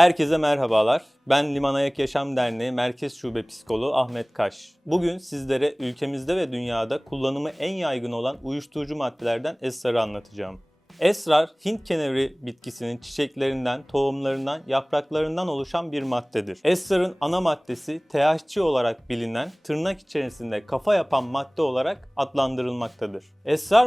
Herkese merhabalar. Ben Liman Ayak Yaşam Derneği Merkez Şube Psikoloğu Ahmet Kaş. Bugün sizlere ülkemizde ve dünyada kullanımı en yaygın olan uyuşturucu maddelerden esrarı anlatacağım. Esrar, Hint kenevri bitkisinin çiçeklerinden, tohumlarından, yapraklarından oluşan bir maddedir. Esrarın ana maddesi THC olarak bilinen tırnak içerisinde kafa yapan madde olarak adlandırılmaktadır. Esrar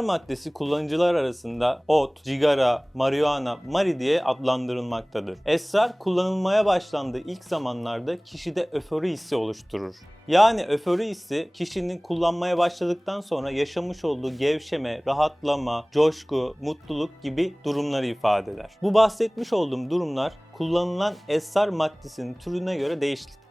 maddesi kullanıcılar arasında ot, cigara, marihuana, mari diye adlandırılmaktadır. Esrar kullanılmaya başlandığı ilk zamanlarda kişide öfori hissi oluşturur. Yani öfori hissi kişinin kullanmaya başladıktan sonra yaşamış olduğu gevşeme, rahatlama, coşku, mutluluk gibi durumları ifade eder. Bu bahsetmiş olduğum durumlar kullanılan esrar maddesinin türüne göre değişiklik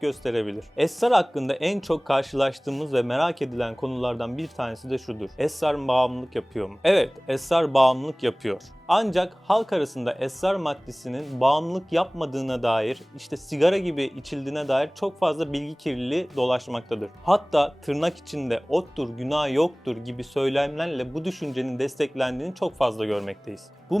gösterebilir. Esrar hakkında en çok karşılaştığımız ve merak edilen konulardan bir tanesi de şudur. Esrar bağımlılık yapıyor mu? Evet, esrar bağımlılık yapıyor. Ancak halk arasında esrar maddesinin bağımlılık yapmadığına dair, işte sigara gibi içildiğine dair çok fazla bilgi kirliliği dolaşmaktadır. Hatta tırnak içinde ottur, günah yoktur gibi söylemlerle bu düşüncenin desteklendiğini çok fazla görmekteyiz. Bu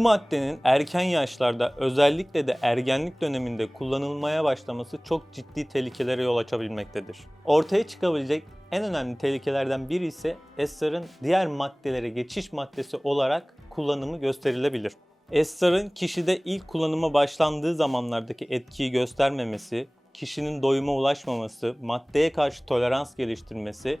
maddenin erken yaşlarda özellikle de ergenlik döneminde kullanılmaya başlaması çok ciddi tehlikelere yol açabilmektedir. Ortaya çıkabilecek en önemli tehlikelerden biri ise esrarın diğer maddelere geçiş maddesi olarak kullanımı gösterilebilir. Esrarın kişide ilk kullanıma başlandığı zamanlardaki etkiyi göstermemesi, kişinin doyuma ulaşmaması, maddeye karşı tolerans geliştirmesi,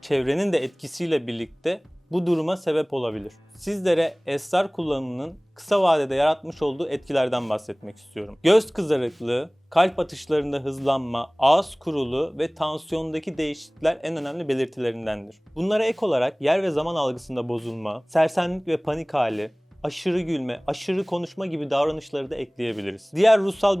çevrenin de etkisiyle birlikte bu duruma sebep olabilir. Sizlere esrar kullanımının kısa vadede yaratmış olduğu etkilerden bahsetmek istiyorum. Göz kızarıklığı, kalp atışlarında hızlanma, ağız kuruluğu ve tansiyondaki değişiklikler en önemli belirtilerindendir. Bunlara ek olarak yer ve zaman algısında bozulma, sersemlik ve panik hali, aşırı gülme, aşırı konuşma gibi davranışları da ekleyebiliriz. Diğer ruhsal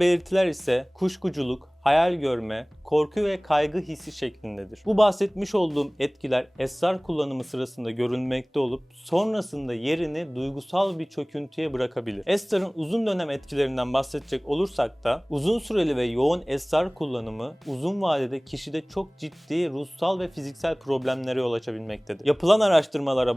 belirtiler ise kuşkuculuk, hayal görme, korku ve kaygı hissi şeklindedir. Bu bahsetmiş olduğum etkiler esrar kullanımı sırasında görülmekte olup sonrasında yerini duygusal bir çöküntüye bırakabilir. Esrarın uzun dönem etkilerinden bahsedecek olursak da uzun süreli ve yoğun esrar kullanımı uzun vadede kişide çok ciddi ruhsal ve fiziksel problemlere yol açabilmektedir. Yapılan araştırmalara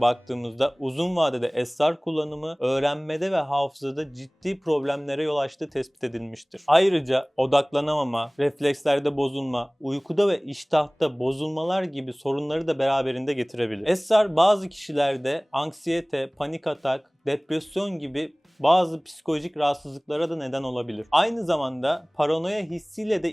baktığımızda uzun vadede esrar kullanımı öğrenmede ve hafızada ciddi problemlere yol açtığı tespit edilmiştir. Ayrıca odaklanamama, reflekslerde bozulma, uykuda ve iştahta bozulmalar gibi sorunları da beraberinde getirebilir. Esrar bazı kişilerde anksiyete, panik atak, depresyon gibi bazı psikolojik rahatsızlıklara da neden olabilir. Aynı zamanda paranoya hissiyle de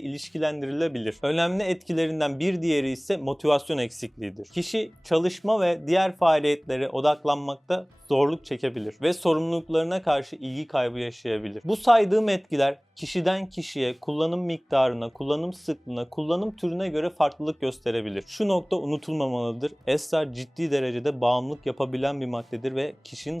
ilişkilendirilebilir. Önemli etkilerinden bir diğeri ise motivasyon eksikliğidir. Kişi çalışma ve diğer faaliyetlere odaklanmakta zorluk çekebilir ve sorumluluklarına karşı ilgi kaybı yaşayabilir. Bu saydığım etkiler kişiden kişiye, kullanım miktarına, kullanım sıklığına, kullanım türüne göre farklılık gösterebilir. Şu nokta unutulmamalıdır. Esrar ciddi derecede bağımlılık yapabilen bir maddedir ve kişinin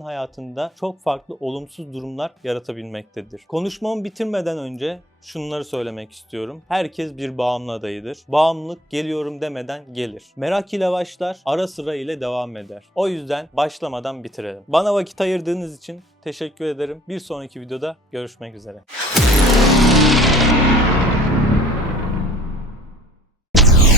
hayatında çok farklı olumsuz durumlar yaratabilmektedir. Konuşmamı bitirmeden önce şunları söylemek istiyorum. Herkes bir bağımlı adayıdır. Bağımlılık geliyorum demeden gelir. Merak ile başlar, ara sıra ile devam eder. O yüzden başlamadan bitirelim. Bana vakit ayırdığınız için teşekkür ederim. Bir sonraki videoda görüşmek üzere.